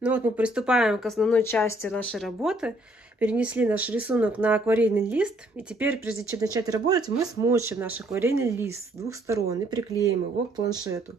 Ну вот мы приступаем к основной части нашей работы. Перенесли наш рисунок на акварельный лист. И теперь, прежде чем начать работать, мы смочим наш акварельный лист с двух сторон и приклеим его к планшету.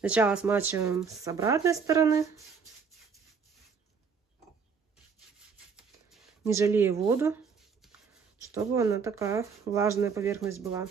Сначала смачиваем с обратной стороны. Не жалея воду, чтобы она такая влажная поверхность была.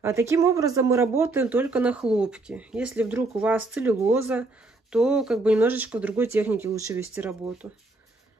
А таким образом мы работаем только на хлопке. Если вдруг у вас целлюлоза, то как бы немножечко в другой технике лучше вести работу.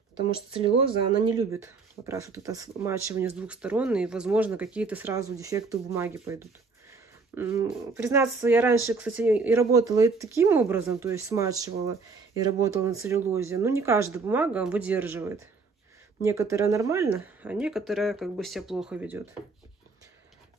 Потому что целлюлоза, она не любит как раз вот это смачивание с двух сторон, и, возможно, какие-то сразу дефекты бумаги пойдут. Признаться, я раньше, кстати, и работала и таким образом, то есть смачивала и работала на целлюлозе, но не каждая бумага выдерживает. Некоторая нормально, а некоторая как бы себя плохо ведет.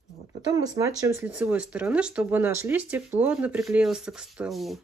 Вот. Потом мы смачиваем с лицевой стороны, чтобы наш листик плотно приклеился к столу.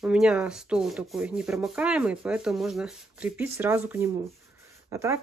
У меня стол такой непромокаемый, поэтому можно крепить сразу к нему. А так,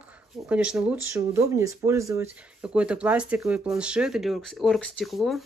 конечно, лучше и удобнее использовать какой-то пластиковый планшет или оргстекло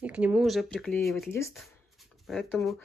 и к нему уже приклеивать лист. Поэтому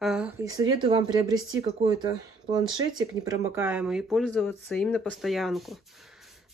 э, советую вам приобрести какой-то планшетик непромокаемый и пользоваться им на постоянку.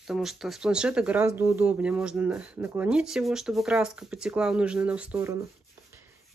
Потому что с планшета гораздо удобнее. Можно наклонить его, чтобы краска потекла в нужную нам сторону.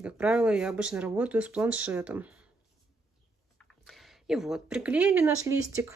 Как правило, я обычно работаю с планшетом. И вот, приклеили наш листик.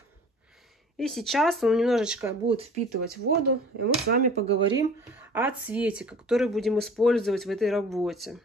И сейчас он немножечко будет впитывать воду, и мы с вами поговорим о цвете, который будем использовать в этой работе.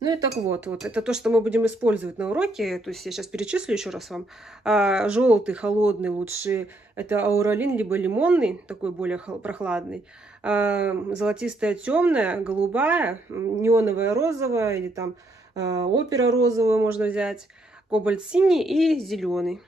Ну и так вот, вот это то, что мы будем использовать на уроке. То есть я сейчас перечислю еще раз вам. А, желтый, холодный лучше, это ауралин, либо лимонный, такой более прохладный. А, золотистая темная, голубая, неоновая розовая или там а, опера розовая можно взять, кобальт синий и зеленый.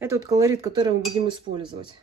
Это вот колорит, который мы будем использовать.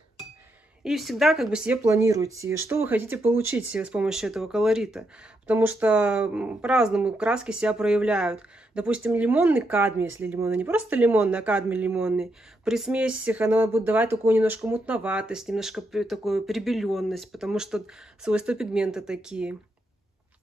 И всегда как бы себе планируйте, что вы хотите получить с помощью этого колорита. Потому что по-разному краски себя проявляют. Допустим, лимонный кадмий, если лимонный, не просто лимонный, а кадмий лимонный. При смесях она будет давать такую немножко мутноватость, немножко такую прибеленность, потому что свойства пигмента такие.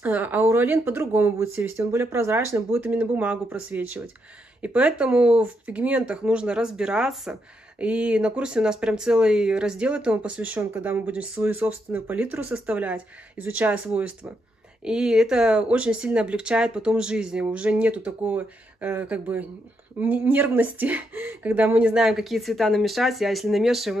А ауралин по-другому будет себя вести, он более прозрачный, будет именно бумагу просвечивать. И поэтому в пигментах нужно разбираться, и на курсе у нас прям целый раздел этому посвящен, когда мы будем свою собственную палитру составлять, изучая свойства. И это очень сильно облегчает потом жизнь. Уже нету такого, э, как бы, нервности, когда мы не знаем, какие цвета намешать, а если намешиваем, у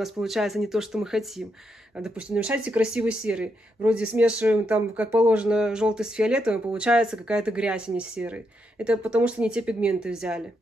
нас получается не то, что мы хотим. Допустим, намешайте красивый серый. Вроде смешиваем там, как положено, желтый с фиолетовым, получается какая-то грязь, а не серый. Это потому, что не те пигменты взяли.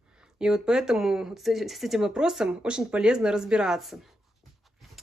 И вот поэтому с этим вопросом очень полезно разбираться.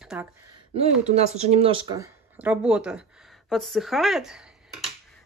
Так, ну и вот у нас уже немножко работа подсыхает.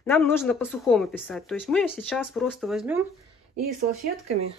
Нам нужно по-сухому писать. То есть мы сейчас просто возьмем и салфетками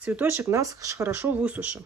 цветочек нас хорошо высушим.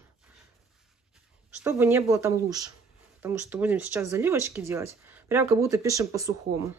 Чтобы не было там луж. Потому что будем сейчас заливочки делать. Прям как будто пишем по-сухому.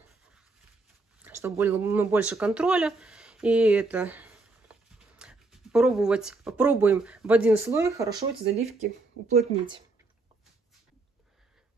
Чтобы было больше контроля. И это пробовать, попробуем в один слой хорошо эти заливки уплотнить.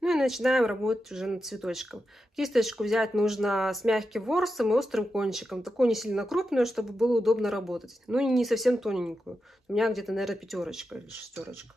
Ну и начинаем работать уже над цветочком. Кисточку взять нужно с мягким ворсом и острым кончиком. Такую не сильно крупную, чтобы было удобно работать. Ну и не совсем тоненькую. У меня где-то, наверное, пятерочка или шестерочка.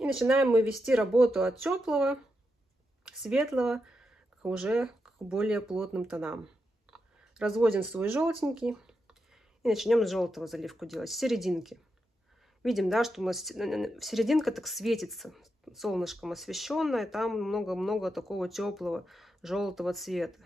И начинаем мы вести работу от теплого, светлого, к уже к более плотным тонам. Разводим свой желтенький. И начнем с желтого заливку делать, с серединки. Видим, да, что у нас серединка так светится, солнышком освещенная, там много-много такого теплого желтого цвета.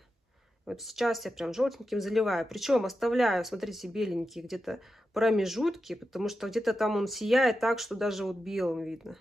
Вот сейчас я прям желтеньким заливаю. Причем оставляю, смотрите, беленькие где-то промежутки, потому что где-то там он сияет так, что даже вот белым видно.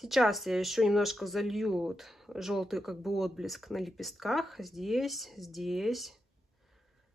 Сейчас я еще немножко залью вот желтый как бы отблеск на лепестках. Здесь, здесь.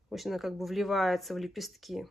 В общем, она как бы вливается в лепестки.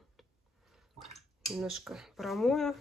Немножко промою.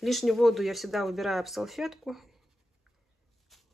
Лишнюю воду я всегда выбираю об салфетку.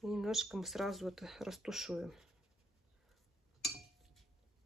И немножко мы сразу это растушуем.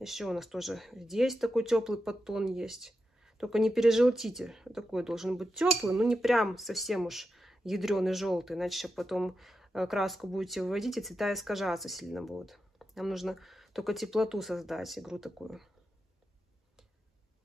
Еще у нас тоже здесь такой теплый подтон есть. Только не пережелтите. Такой должен быть теплый, но не прям совсем уж ядреный желтый. Иначе потом э, краску будете выводить, и цвета искажаться сильно будут. Нам нужно только теплоту создать, игру такую.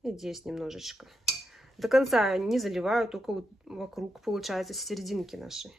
И здесь немножечко. До конца не заливаю, только вот вокруг, получается, серединки нашей.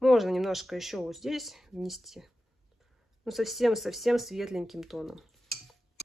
Можно немножко еще вот здесь внести. Ну, совсем-совсем светленьким тоном.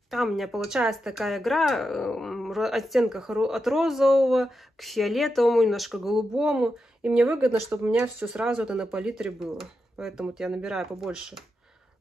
Там у меня получается такая игра эм, в оттенках от розового к фиолетовому, немножко голубому. И мне выгодно, чтобы у меня все сразу это на палитре было. Поэтому вот я набираю побольше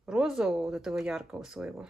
розового, вот этого яркого своего.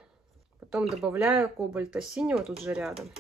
Потом добавляю кобальта синего тут же рядом,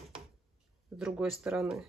с другой стороны.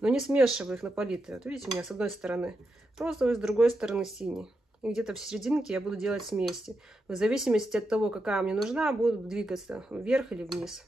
Но не смешиваю их на палитре. Вот видите, у меня с одной стороны розовый, с другой стороны синий. И где-то в серединке я буду делать смеси. В зависимости от того, какая мне нужна, буду двигаться вверх или вниз.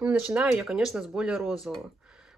Ну, начинаю я, конечно, с более розового.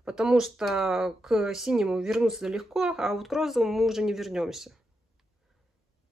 Потому что к синему вернуться легко, а вот к розовому мы уже не вернемся.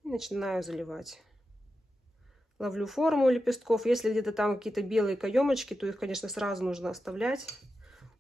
Начинаю заливать. Ловлю форму лепестков. Если где-то там какие-то белые каемочки, то их, конечно, сразу нужно оставлять.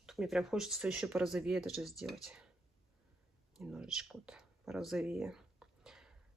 Тут мне прям хочется еще порозовее даже сделать. Немножечко вот порозовее.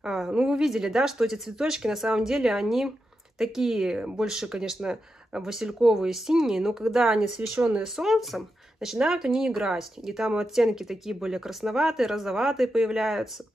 А, ну, вы видели, да, что эти цветочки, на самом деле, они такие больше, конечно, васильковые, синие, но когда они освещенные солнцем, начинают они играть. И там оттенки такие более красноватые, розоватые появляются.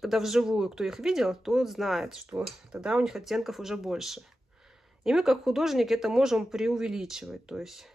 Когда вживую кто их видел, тот знает, что тогда у них оттенков уже больше. И мы, как художники, это можем преувеличивать, то есть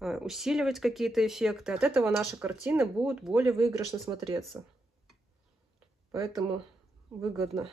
э, усиливать какие-то эффекты. От этого наши картины будут более выигрышно смотреться. Поэтому выгодно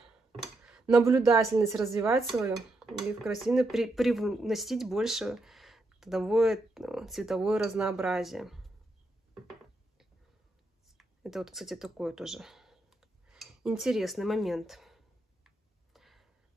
наблюдательность развивать свою и в картины при, привносить больше цветовое, цветовое разнообразие. Это вот, кстати, такой тоже интересный момент.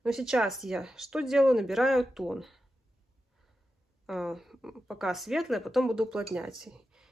Но сейчас я что делаю? Набираю тон. А, пока светлое, потом буду уплотнять.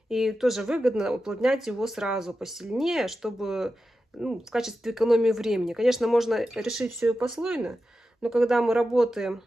И тоже выгодно уплотнять его сразу посильнее, чтобы ну, в качестве экономии времени. Конечно, можно решить все послойно, но когда мы работаем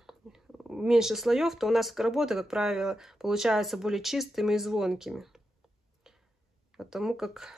меньше слоев, то у нас работа, как правило, получается более чистыми и звонкими. Потому как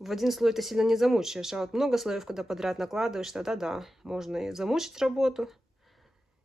в один слой ты сильно не замучаешь. А вот много слоев, когда подряд накладываешь, тогда да, можно и замучить работу.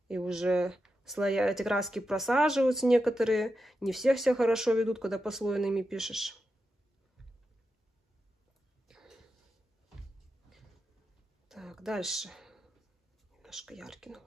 И уже слоя, эти краски просаживаются некоторые. Не всех все хорошо ведут, когда послойными пишешь. Так, дальше. Немножко яркий, ну.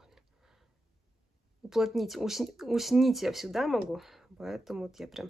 Уплотнить, уснить я всегда могу, поэтому вот я прям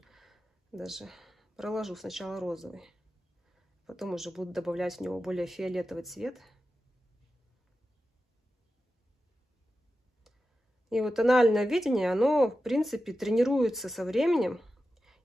даже проложу сначала розовый. Потом уже буду добавлять в него более фиолетовый цвет. И вот тональное видение, оно, в принципе, тренируется со временем.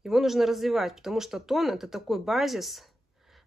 Его нужно развивать, потому что тон – это такой базис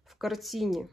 в картине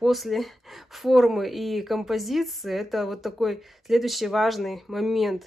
после формы и композиции, это вот такой следующий важный момент,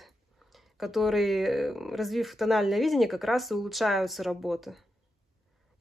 который, э, развив тональное видение, как раз и улучшаются работы.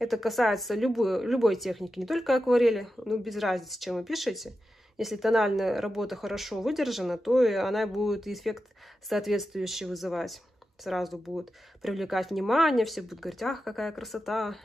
Это касается любой, любой техники, не только акварели, ну, без разницы, чем вы пишете. Если тональная работа хорошо выдержана, то она будет эффект соответствующий вызывать. Сразу будет привлекать внимание, все будут говорить, ах, какая красота,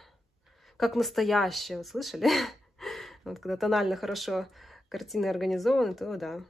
как настоящая, вы слышали? Вот когда тонально хорошо картины организованы, то да.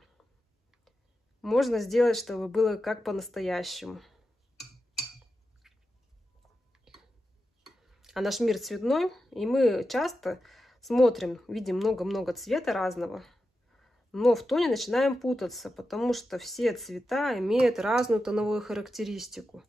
Можно сделать, чтобы было как по-настоящему. А наш мир цветной, и мы часто смотрим, видим много-много цвета разного, но в тоне начинаем путаться, потому что все цвета имеют разную тоновую характеристику.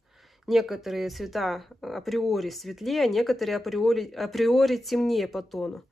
Некоторые цвета априори светлее, некоторые априори, априори темнее по тону.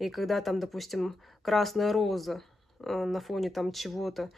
И когда там, допустим, красная роза э, на фоне там чего-то,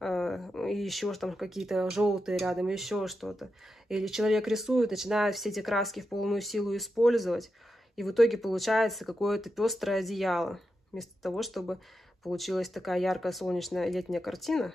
еще там какие-то желтые рядом, еще что-то. Или человек рисует, начинает все эти краски в полную силу использовать, и в итоге получается какое-то пестрое одеяло. Вместо того, чтобы получилась такая яркая солнечная летняя картина,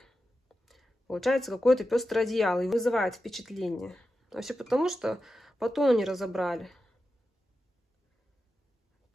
получается какое-то пестрое одеяло и вызывает впечатление. А все потому, что по тону не разобрали.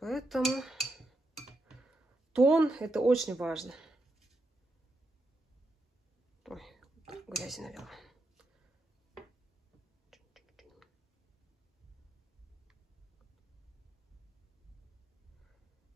Поэтому тон, это очень важно. Ой, грязи навела.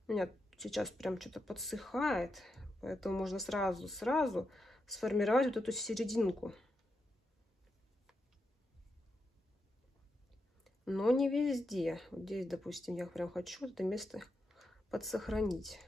У меня сейчас прям что-то подсыхает, поэтому можно сразу-сразу сформировать вот эту серединку. но не везде. Вот здесь, допустим, я прям хочу это место подсохранить.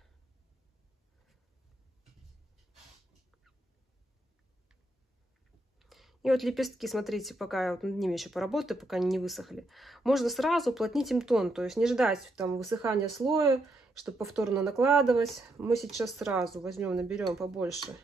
И вот лепестки, смотрите, пока я вот над ними еще поработаю, пока они не высохли. Можно сразу уплотнить им тон, то есть не ждать там высыхания слоя, чтобы повторно накладывать. Мы сейчас сразу возьмем, наберем побольше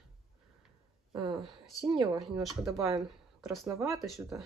э, синего, немножко добавим красновато сюда.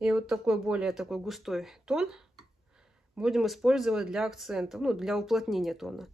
И вот такой более такой густой тон будем использовать для акцентов, ну, для уплотнения тона.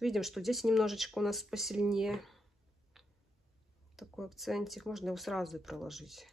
видим, что здесь немножечко у нас посильнее такой акцентик. Можно его сразу и проложить.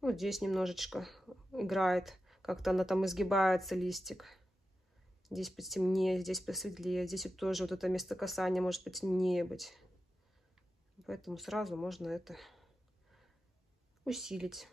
Вот здесь немножечко играет. Как-то она там изгибается, листик. Здесь потемнее, здесь посветлее. Здесь вот тоже вот это место касания может потемнее быть. Поэтому сразу можно это усилить.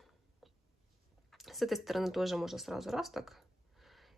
С этой стороны тоже можно сразу раз так.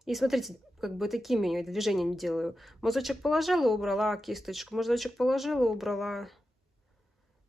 И смотрите, как бы такими движениями делаю. Мазочек положила, убрала кисточку. Мазочек положила, убрала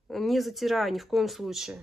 не затираю ни в коем случае.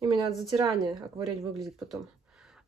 Именно от затирания акварель выглядит потом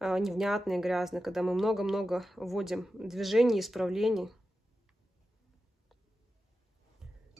э, невнятно и грязно, когда мы много-много вводим движений, исправлений.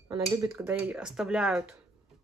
Она любит, когда ей оставляют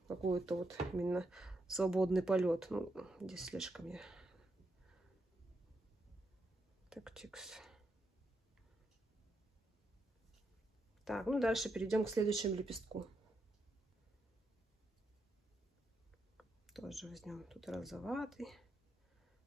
какую-то вот именно свободный полет. Ну, здесь слишком я. Так, чикс. Так, ну дальше перейдем к следующему лепестку. Тоже возьмем тут розоватый,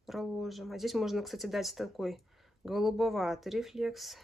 проложим. А здесь можно, кстати, дать такой голубоватый рефлекс.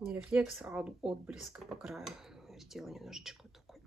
Не рефлекс, а отблеск по краю. Сделаю немножечко такой.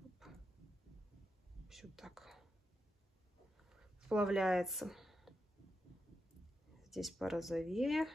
Все так вплавляется. Здесь порозовее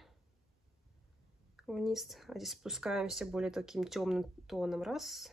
вниз. А здесь спускаемся более таким темным тоном. Раз.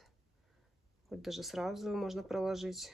Вот даже сразу можно проложить.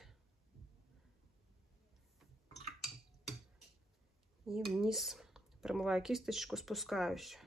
И вниз, промывая кисточку, спускаюсь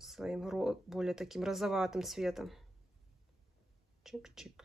своим более таким розоватым цветом. Чик-чик.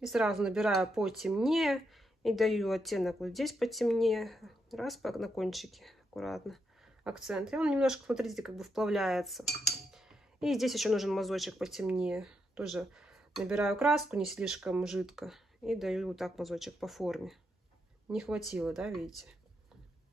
И сразу набираю потемнее и даю оттенок вот здесь потемнее. Раз на кончике аккуратно. Акцент. И он немножко, смотрите, как бы вплавляется. И здесь еще нужен мазочек потемнее. Тоже набираю краску не слишком жидко. И даю вот так мазочек по форме. Не хватило, да, видите?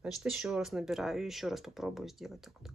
Значит, еще раз набираю и еще раз попробую сделать так. Оп.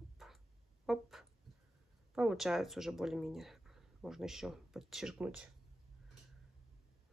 Оп. Получается уже более-менее. Можно еще подчеркнуть.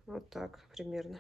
Вот так примерно.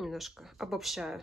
Немножко обобщаю.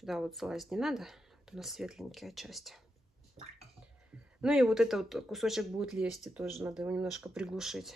Сюда вот залазить не надо. У нас светленькая часть. Ну и вот этот вот кусочек будет лезть, и тоже надо его немножко приглушить.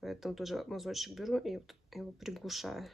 Поэтому тоже мазочек беру и вот его приглушаю.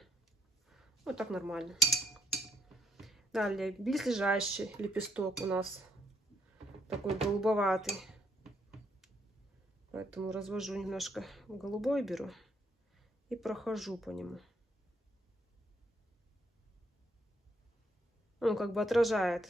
Вот так нормально. Далее близлежащий лепесток у нас такой голубоватый. Поэтому развожу немножко голубой беру и прохожу по нему. Он как бы отражает,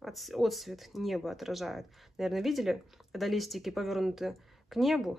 отсвет неба отражает. Наверное, видели, когда листики повернуты к небу,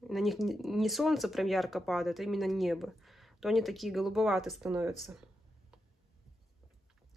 на них не солнце прям ярко падает, а именно небо, то они такие голубоватые становятся.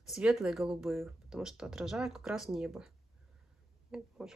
Светлые голубые, потому что отражают как раз небо. Ой,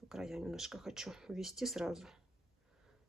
по краям немножко хочу ввести сразу.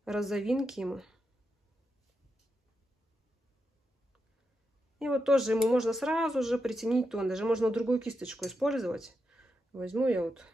Розовинки ему. И вот тоже ему можно сразу же притянить тон. Даже можно другую кисточку использовать. Возьму я вот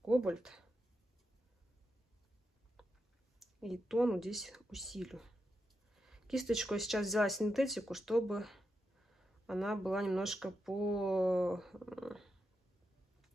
кобальт. И тон здесь усилю. Кисточку я сейчас взяла синтетику, чтобы она была немножко по...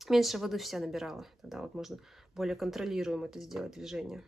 Меньше воды вся набирала. Тогда вот можно более контролируемо это сделать движение.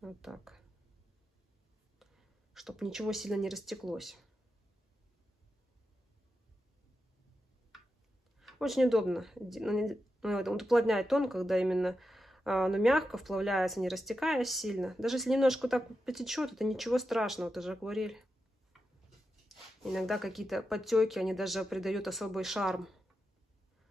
Вот так. Чтобы ничего сильно не растеклось. Очень удобно. Ну, ну, уплотнять тон, когда именно а, оно мягко вплавляется, не растекаясь сильно. Даже если немножко так потечет, это ничего страшного, это же акварель. Иногда какие-то подтеки, они даже придают особый шарм.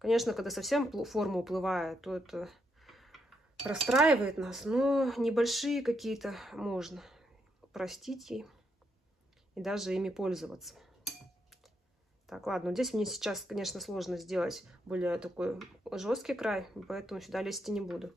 Конечно, когда совсем форма уплывает, то это расстраивает нас, но небольшие какие-то можно простить ей и даже ими пользоваться. Так, ладно, здесь мне сейчас, конечно, сложно сделать более такой жесткий край, поэтому сюда лезть не буду.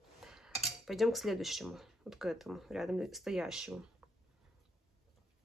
Пойдем к следующему, вот к этому, рядом стоящему.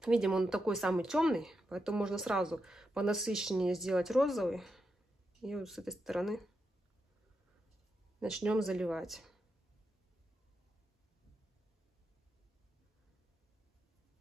Видимо, он такой самый темный, поэтому можно сразу понасыщеннее сделать розовый. И вот с этой стороны начнем заливать.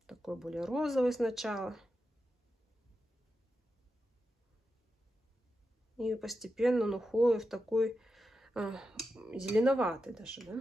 Такой более розовый сначала. И постепенно он уходит в такой а, зеленоватый даже, да?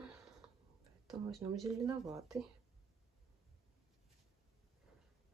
Поэтому возьмем зеленоватый.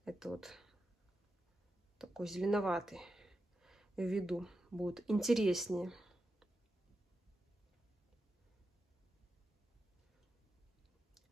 Это вот такой зеленоватый в виду будет интереснее.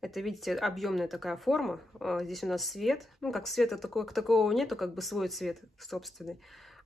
Это, видите, объемная такая форма. А, здесь у нас свет. Ну, как света такого, такого нету, как бы свой цвет собственный.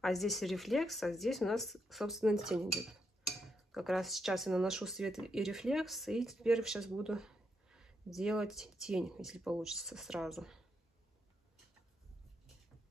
А здесь рефлекс, а здесь у нас, собственно, тень идет. Как раз сейчас я наношу свет и рефлекс. И теперь сейчас буду делать тень, если получится сразу.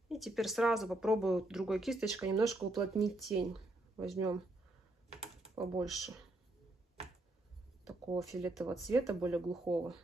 И теперь сразу попробую другой кисточкой немножко уплотнить тень. Возьмем побольше такого фиолетового цвета, более глухого.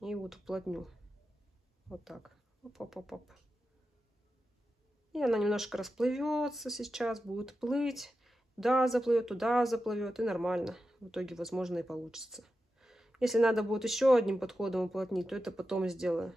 И вот уплотню. Вот так. Оп-оп-оп-оп. И она немножко расплывется сейчас, будет плыть. Туда заплывет, туда заплывет. И нормально. В итоге, возможно, и получится. Если надо будет еще одним подходом уплотнить, то это потом сделаю.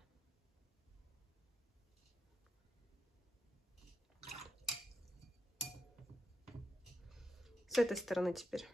С этой стороны теперь.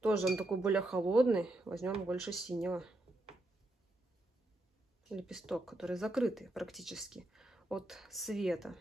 Тоже он такой более холодный. Возьмем больше синего. Лепесток, который закрытый практически от света.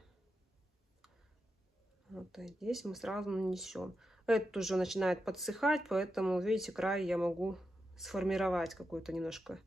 Вот а здесь мы сразу нанесем. Этот уже начинает подсыхать, поэтому, видите, край я могу сформировать какой-то немножко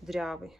дрявый.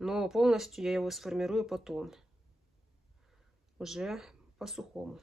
Но полностью я его сформирую потом. Уже по сухому.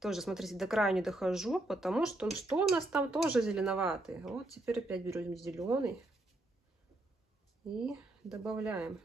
Тоже, смотрите, до края не дохожу, потому что он что у нас там тоже зеленоватый. Вот теперь опять берем зеленый и добавляем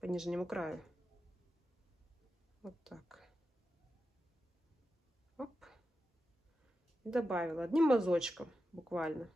по нижнему краю. Вот так. Оп. Добавила одним мазочком буквально.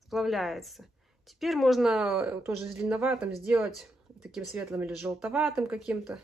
Сплавляется. Теперь можно тоже зеленоватым сделать таким светлым или желтоватым каким-то.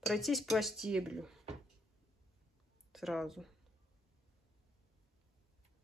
Пройтись по стеблю сразу.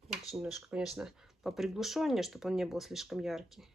Лучше немножко, конечно, поприглушеннее, чтобы он не был слишком яркий.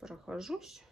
Прохожусь.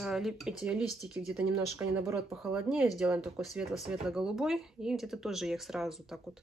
А, эти листики где-то немножко, они наоборот похолоднее. Сделаем такой светло-светло-голубой. И где-то тоже я их сразу так вот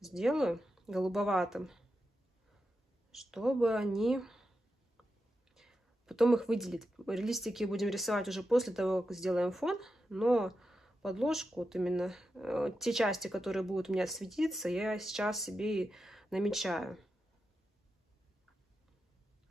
сделаю голубоватым, чтобы они Потом их выделить. Листики будем рисовать уже после того, как сделаем фон. Но подложку, вот именно э, те части, которые будут у меня светиться, я сейчас себе и намечаю.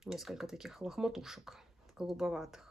Несколько таких лохмотушек голубоватых.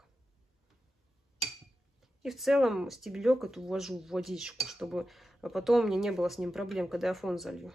И в целом стебелек эту ввожу в водичку, чтобы потом мне не было с ним проблем, когда я фон залью.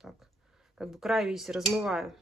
Так, как бы край, видите, размываю.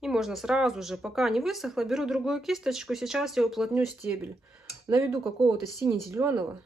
И можно сразу же, пока не высохло, беру другую кисточку. Сейчас я уплотню стебель. Наведу какого-то сине-зеленого.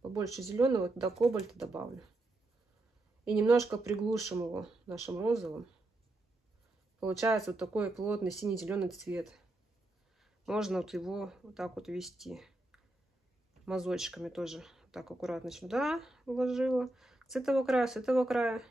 Побольше зеленого, туда кобальта добавлю. И немножко приглушим его нашим розовым. Получается вот такой плотный синий-зеленый цвет. Можно вот его вот так вот вести. Мазочками тоже. Так аккуратно сюда вложила. С этого края, с этого края.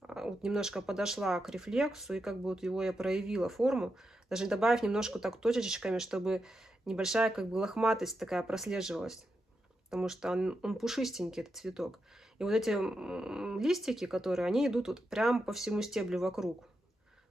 А, вот немножко подошла к рефлексу, и как бы вот его я проявила форму, даже добавив немножко так точечками, чтобы небольшая как бы лохматость такая прослеживалась, потому что он, он пушистенький, этот цветок. И вот эти листики, которые, они идут вот прям по всему стеблю вокруг.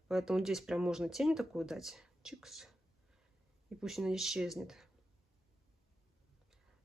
Поэтому здесь прям можно тень такую дать. Чикс. И пусть она исчезнет.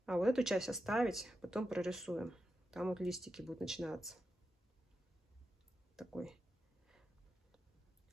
А вот эту часть оставить, потом прорисуем. Там вот листики будут начинаться. Такой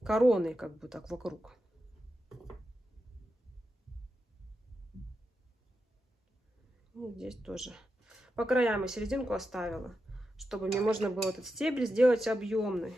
короны, как бы так вокруг. И здесь тоже. По краям и серединку оставила, чтобы мне можно было этот стебель сделать объемный.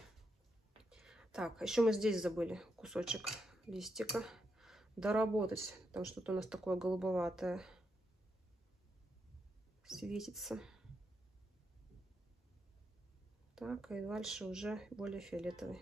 Так, а еще мы здесь забыли кусочек листика доработать. Там что-то у нас такое голубоватое светится. Так, и дальше уже более фиолетовый.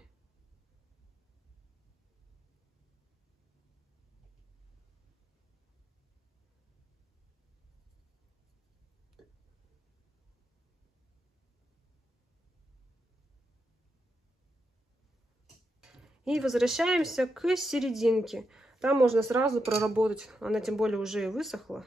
И возвращаемся к серединке. Там можно сразу проработать. Она тем более уже и высохла.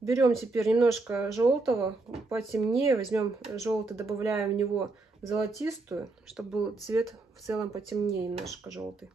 Берем теперь немножко желтого, потемнее. Возьмем желтый, добавляем в него золотистую, чтобы был цвет в целом потемнее немножко желтый,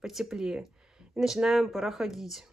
потеплее. И начинаем проходить.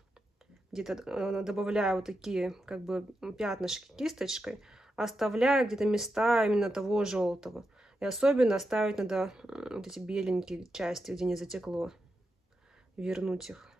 Где-то э, добавляю вот такие как бы пятнышки кисточкой, оставляя где-то места именно того желтого. И особенно оставить надо вот эти беленькие части, где не затекло. Вернуть их.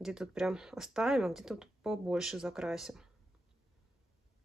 Где-то тут прям оставим, а где-то тут побольше закрасим.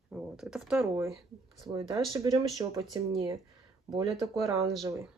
Вот, это второй слой. Дальше берем еще потемнее, более такой оранжевый.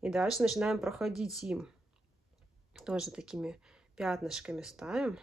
И дальше начинаем проходить им. Тоже такими пятнышками ставим,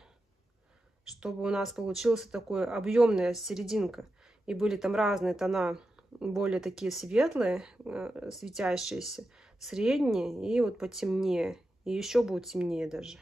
чтобы у нас получился такой объемная серединка. И были там разные тона более такие светлые, э, светящиеся, средние и вот потемнее. И еще будет темнее даже.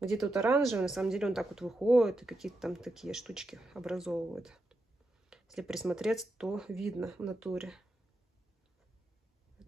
Где тут оранжевый, на самом деле он так вот выходит и какие-то там такие штучки образовывает. Если присмотреться, то видно в натуре.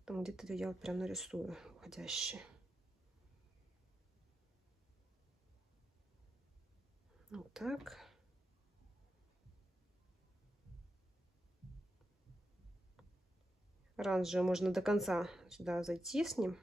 Там где-то я вот прям нарисую входящие. Вот так. Оранжевый можно до конца сюда зайти с ним,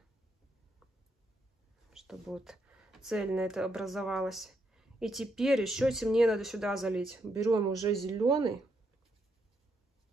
чтобы вот цельно это образовалось. И теперь еще темнее надо сюда залить. Берем уже зеленый,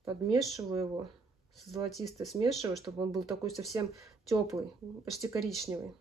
подмешиваю его, с золотистой смешиваю, чтобы он был такой совсем теплый, почти коричневый.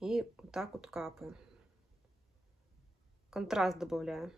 И вот так вот капаем. Контраст добавляю.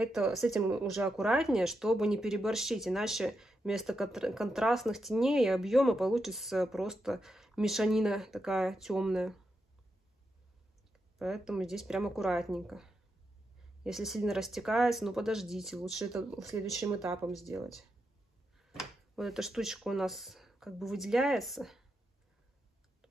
Это с этим уже аккуратнее, чтобы не переборщить, иначе вместо контрастных теней и объема получится просто мешанина такая темная. Поэтому здесь прям аккуратненько. Если сильно растекается, ну подождите, лучше это следующим этапом сделать. Вот эта штучка у нас как бы выделяется.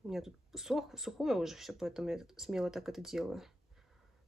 У меня тут сох, сухое уже все, поэтому я смело так это делаю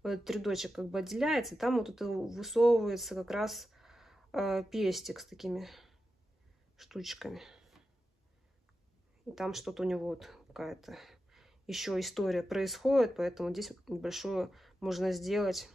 вот этот рядочек как бы отделяется, там вот это высовывается как раз э, пестик с такими штучками. И там что-то у него вот какая-то еще история происходит, поэтому здесь небольшое можно сделать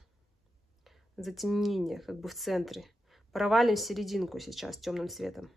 затемнение как бы в центре. Провалим серединку сейчас темным цветом.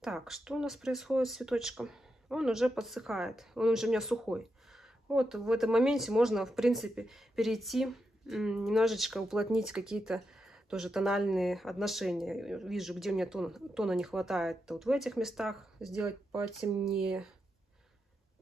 Так, что у нас происходит с цветочком? Он уже подсыхает, он уже у меня сухой. Вот в этом моменте можно, в принципе, перейти, немножечко уплотнить какие-то тоже тональные отношения. Вижу, где мне тон, тона не хватает. Вот в этих местах сделать потемнее.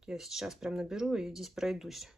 Я сейчас прям наберу и здесь пройдусь.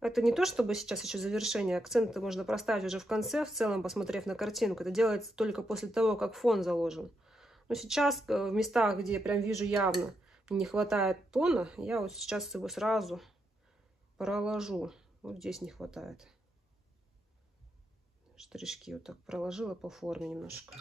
Это не то, чтобы сейчас еще завершение. Акценты можно проставить уже в конце, в целом, посмотрев на картинку. Это делается только после того, как фон заложен. Но сейчас э, в местах, где прям вижу явно, не хватает тона, я вот сейчас его сразу проложу. Вот здесь не хватает. Штришки вот так проложила по форме немножко.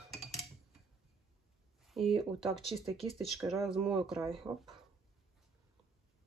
И вот так чистой кисточкой размою край. Оп.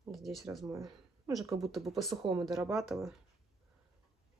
Здесь размою. Уже как будто бы по-сухому дорабатываю.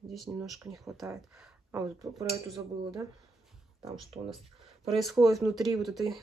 Здесь немножко не хватает. А, вот про эту забыла, да? Там что у нас происходит внутри вот этой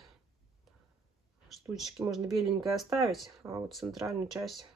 штучки можно беленькое оставить, а вот центральную часть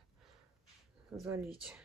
залить.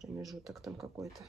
Промежуток там какой-то.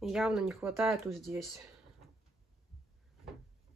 Явно не хватает вот здесь.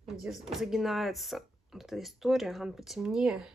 Где загинается эта история, он потемнее,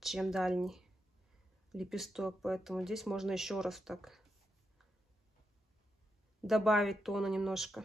чем дальний лепесток. Поэтому здесь можно еще раз так добавить тона немножко.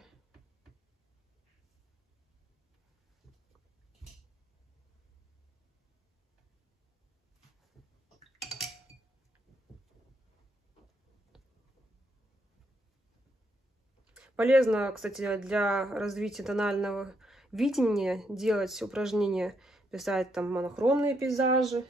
Полезно, кстати, для развития тонального видения делать упражнения, писать там монохромные пейзажи,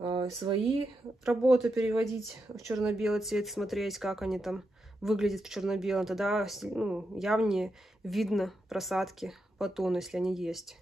э, свои работы переводить в черно-белый цвет, смотреть, как они там выглядят в черно-белом. Тогда ну, явнее видно просадки по тону, если они есть.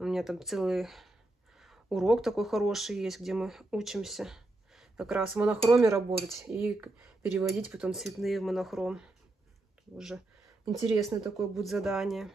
У меня там целый урок такой хороший есть, где мы учимся как раз в монохроме работать и переводить потом цветные в монохром. Уже интересное такое будет задание.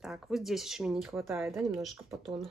Так, вот здесь еще мне не хватает, да, немножко по тону.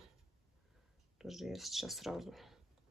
Тоже я сейчас сразу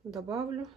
добавлю.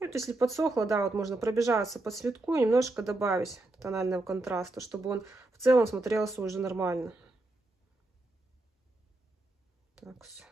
Вот если подсохло, да, вот можно пробежаться по цветку и немножко добавить тонального контраста, чтобы он в целом смотрелся уже нормально. Так, все.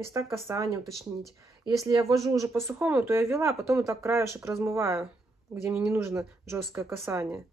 Места касания уточнить. Если я ввожу уже по сухому, то я ввела, а потом вот так краешек размываю, где мне не нужно жесткое касание.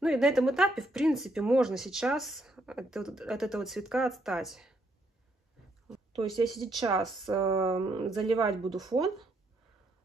Ну и на этом этапе, в принципе, можно сейчас от, от этого цветка отстать. То есть я сейчас э, заливать буду фон,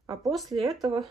а после этого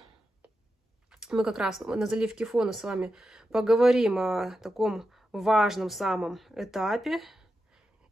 мы как раз на заливке фона с вами поговорим о таком важном самом этапе,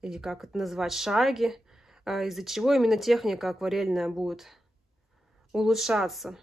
или как это назвать, шаге, из-за чего именно техника акварельная будет улучшаться.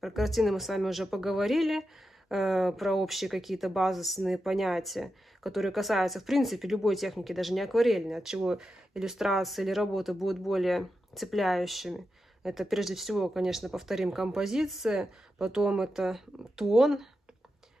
Про картины мы с вами уже поговорили, э, про общие какие-то базисные понятия, которые касаются, в принципе, любой техники, даже не акварельной, от чего иллюстрации или работы будут более цепляющими. Это прежде всего, конечно, повторим, композиция, потом это тон,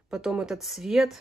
потом это цвет,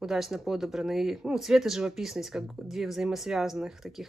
удачно подобранный. Ну, цвет и живописность, как две взаимосвязанных таких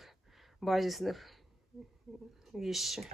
базисных вещи.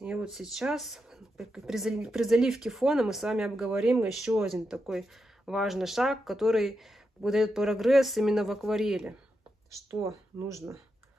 И вот сейчас при заливке фона мы с вами обговорим еще один такой важный шаг, который выдает прогресс именно в акварели. Что нужно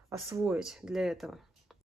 освоить для этого?